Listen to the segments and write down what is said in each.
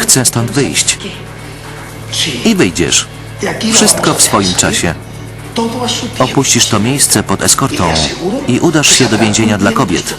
Chcę stąd wyjść. I wyjdziesz. Wszystko w swoim czasie. Opuścisz to miejsce pod eskortą i udasz się do więzienia dla kobiet.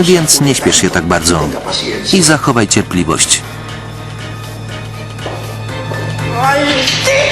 Więc nie śpiesz się tak bardzo i zachowaj cierpliwość.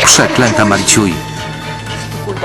Przeklęta Mariciuj.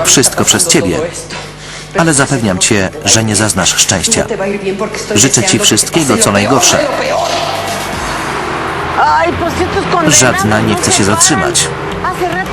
Wszystko przez ciebie. Ale zapewniam cię, że nie zaznasz szczęścia. Życzę ci wszystkiego, co najgorsze. Żadna nie chce się zatrzymać.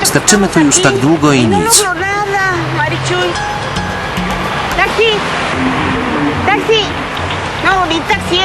Sterczymy tu już tak długo i nic.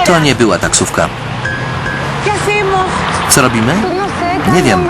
To nie była taksówka. Co robimy? Nie wiem.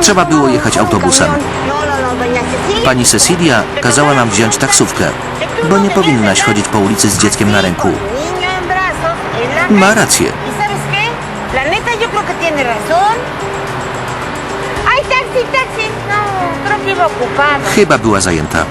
Trzeba było jechać autobusem. Pani Cecilia kazała nam wziąć taksówkę, bo nie powinnaś chodzić po ulicy z dzieckiem na ręku. Ma rację. Chyba była zajęta.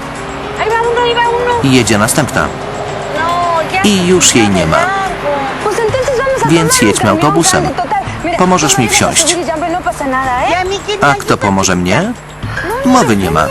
I jedzie następna. I już jej nie ma. Więc jedźmy autobusem. Pomożesz mi wsiąść. Y no ¿eh? ¿Y a kto pomoże mnie? Mowy nie ma.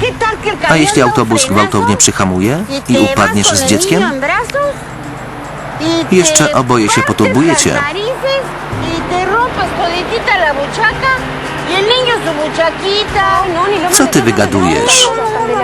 ¿Qué tal que el A jeśli autobus gwałtownie przyhamuje y i upadniesz z dzieckiem? Y Jeszcze oboje się poturbujecie. Y y no, Co ty wygadujesz? no, no, no, no,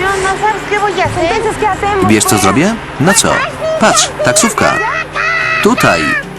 No, no, no. Wiesz co zrobię? No co? Patrz, taksówka. Tutaj.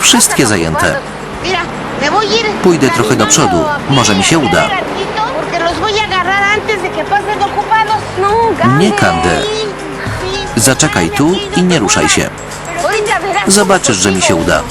Wszystkie zajęte. Pójdę trochę do przodu. Może mi się uda. No. Nie kandę. Zaczekaj tu i nie ruszaj się. Zobaczysz, że mi się uda.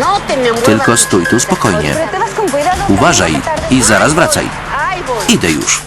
No. Tylko stój tu spokojnie. Uważaj i zaraz wracaj. Idę już.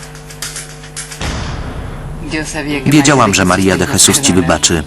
Wiedziałam, że Maria de Jesus ci wybaczy.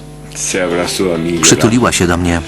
Przytuliła się do mnie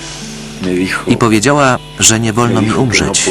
i powiedziała, że nie wolno mi umrzeć.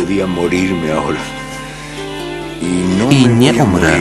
I nie umrę.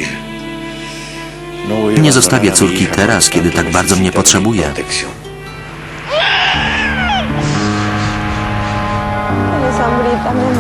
Nie zostawię córki teraz, kiedy tak bardzo mnie potrzebuje.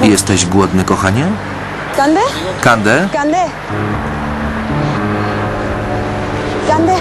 Jesteś głodny, kochanie? ¿Cande? Kandę? ¿Cande? ¿Cande?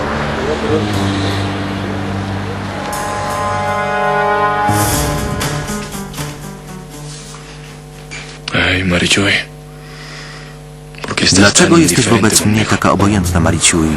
Dlaczego jesteś wobec mnie taka obojętna, Mariciuj?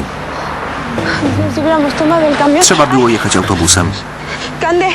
Trzeba było jechać autobusem. Cande.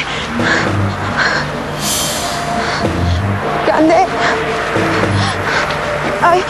Cande. Ay.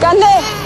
Cande.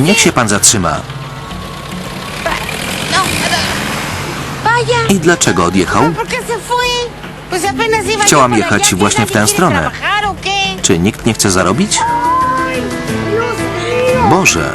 Niech się pan zatrzyma. I dlaczego odjechał? Chciałam jechać właśnie ¿que w tę stronę. Czy nikt nie chce zarobić? Boże,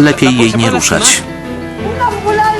lepiej jej nie ruszać.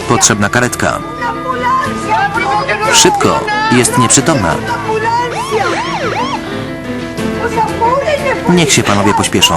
Potrzebna karetka. Szybko, jest nieprzytomna. Niech się panowie pośpieszą.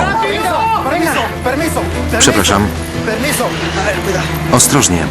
Przepraszam, ostrożnie.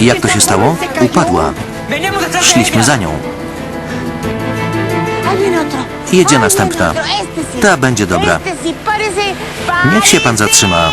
Jak to się stało? Upadła. Szliśmy za nią. Jedzie następna. Ta będzie dobra. Niech się pan zatrzyma.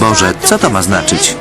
Boże, co to ma ¿qué es znaczyć?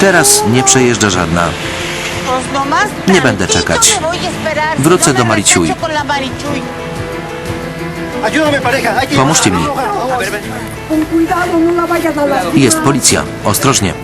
Teraz nie przejeżdża żadna. Nie będę czekać. Wrócę do que Pomóżcie mi. Jest policja. Ostrożnie.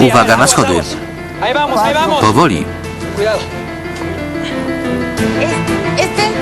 Uwaga na schody. Powoli.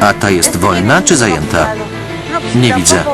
A ta jest wolna czy zajęta? Nie widzę.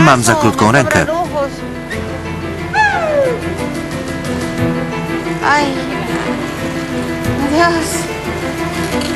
Mam za krótką rękę. Ay. Dios.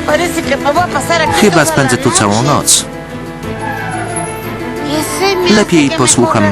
Parece que me voy a pasar aquí Chyba spędzę tu całą noc. Y Lepiej posłucham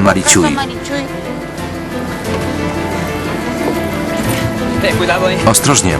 cuidado ahí. Ostrożnie.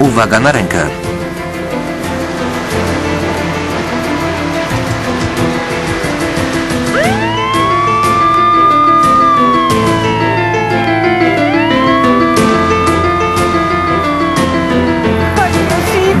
Uwaga na rękę.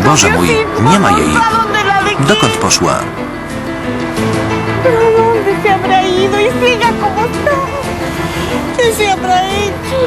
Boże mój, nie ma jej. Dokąd poszła?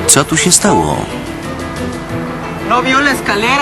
Co tu się stało?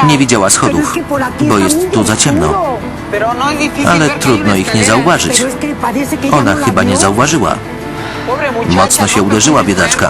Nie widziała schodów, bo jest tu za ciemno. No Ale trudno ich nie zauważyć. Ona chyba nie zauważyła. Mocno się uderzyła, biedaczka.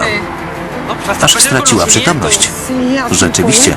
Aż straciła przytomność. Rzeczywiście.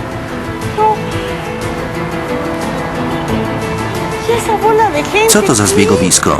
Co to za zbiegowisko?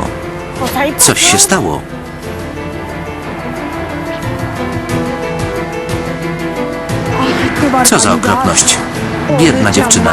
Coś się stało. Co za okropność. Biedna dziewczyna.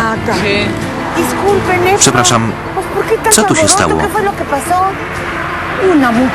Przepraszam, Pues, ¿por qué tanto co tu się alboroto? stało?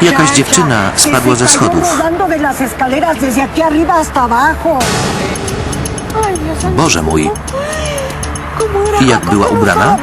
Jakaś dziewczyna spadła ze schodów. Boże mój. I jak była ¿Cómo ubrana?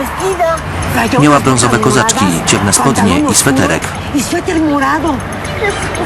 Miała brązowe kozaczki, ciemne spodnie i sweterek.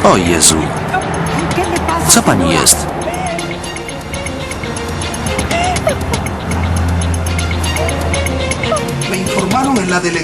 O Jezu, ¿Qué le pasa, co pani jest?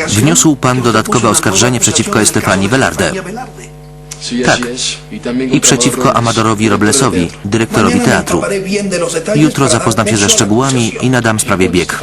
Wniósł pan dodatkowe oskarżenie przeciwko Estefanii Velarde. Tak. I przeciwko Amadorowi Roblesowi, dyrektorowi teatru. Jutro zapoznam się ze szczegółami i nadam sprawie bieg.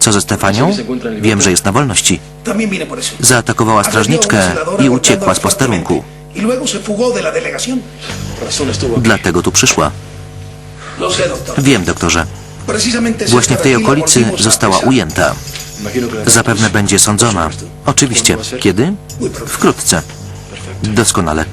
Co ze Stefanią? Wiem, że jest na wolności. Zaatakowała strażniczkę i uciekła z posterunku. Y. Dlatego tu przyszła. Wiem, doktorze. Właśnie w tej okolicy została ujęta. Zapewne będzie sądzona. Oczywiście. Kiedy? Wkrótce. Doskonale.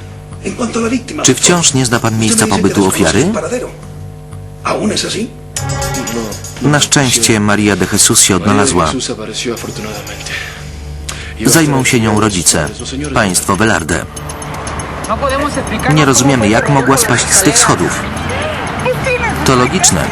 Czy wciąż nie zna pan miejsca pobytu ofiary? su paradero. ¿Aún es así? Na szczęście Maria de Jesus się odnalazła. Y Zajmą się nią rodzice, państwo Velarde. No Nie rozumiemy, jak mogła spaść z tych schodów. To logiczne.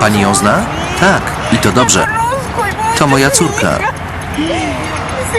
Pani ją zna? Tak, i to dobrze. To moja córka.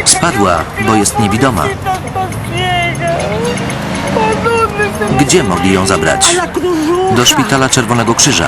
Spadła, bo jest niewidoma. Gdzie mogli ją zabrać? Do szpitala Czerwonego Krzyża.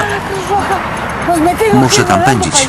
Muszę tam pędzić.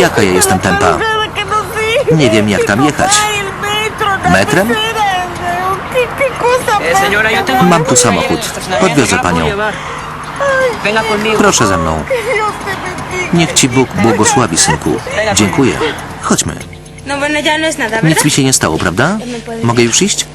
jaka ja jestem tempa? Nie wiem, jak tam jechać. ¿Metrem? cera, ¿Qué, qué cosa Eh, más señora, yo tengo Mam tu samochód. Podwiozę panią. Proszę ze mną. Niech ci Bóg błogosławi, synku. Dziękuję. Chodźmy. No no Nic mi się nie stało, prawda? Mogę już iść?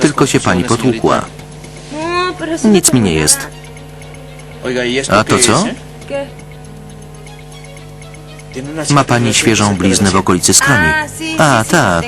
Tylko się pani potłukła. No, Nic mi nie jest. ¿y A to co? eh? Ma pani świeżą bliznę w okolicy skroni. Ah, A, tak.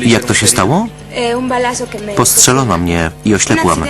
¿Y Jak to się stało? Eh. Postrzelono mnie i oślepłam.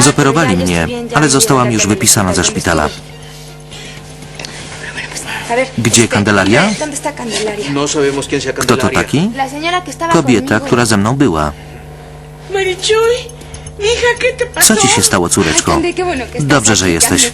Zoperowali mnie, ale zostałam już wypisana ze szpitala. Quién sea Kto to taki? Kobieta, która ze mną była. Co ci się stało, córeczko? Dobrze, że jesteś.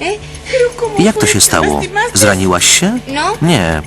¿Eh? Pero ¿cómo Jak to się ¿Te stało? Zraniłaś się? No. Nie.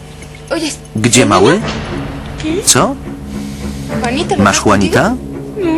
Gdzie ¿el mały? Co? Juanita, ¿lo Masz Juanita?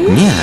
Nie.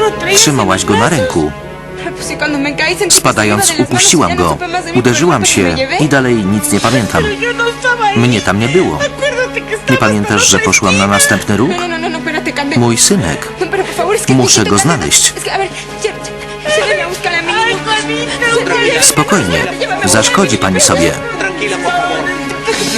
Lo traía Trzymałaś go na ręku. Spadając, upuściłam go. Uderzyłam się i dalej nic nie pamiętam. Mnie tam nie było. Nie pamiętasz, że poszłam na następny Cande. Mój synek. Muszę go znaleźć. Spokojnie. Zaszkodzi pani sobie.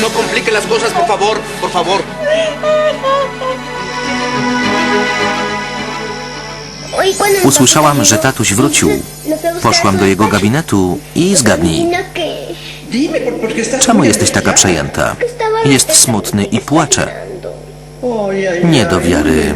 No complique las cosas, por favor, por favor. Usłyszałam, że tatuś wrócił. Poszłam do jego gabinetu i zgadnij. Dime, ¿por, por qué estás Czemu jesteś taka przejęta? Jest smutny i płacze. Nie do wiary.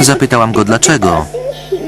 Zapytałam go dlaczego,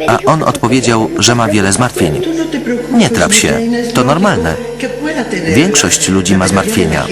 a on odpowiedział, że ma wiele zmartwień. Nie trap się, to normalne. Większość ludzi ma zmartwienia.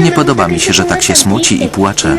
Nie podoba mi się, że tak się smuci i płacze.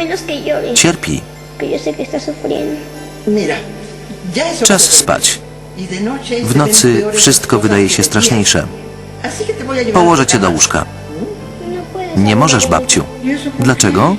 Cierpi. Czas spać. W nocy wszystko wydaje się straszniejsze. Położę cię do łóżka. Nie możesz, babciu. Dlaczego?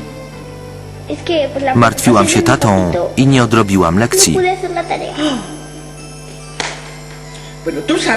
Martwiłam się tatą i nie odrobiłam lekcji.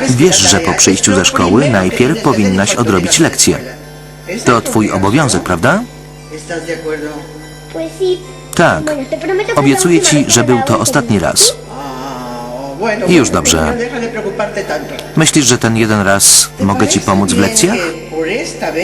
Wiesz, że po przyjściu ze szkoły najpierw powinnaś odrobić lekcję. To twój obowiązek, prawda? Tak. Obiecuję ci, że był to ostatni raz. I już dobrze. Myślisz, że ten jeden raz mogę ci pomóc w lekcjach?